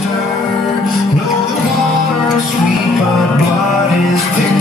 monster. No, the water's sweet, but blood is thicker.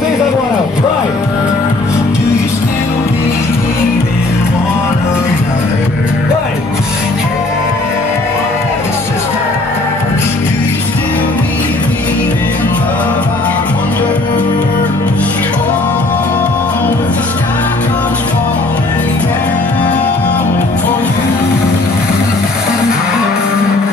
season one of Pride.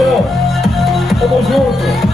Não vou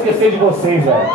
esquecer de vocês, velho.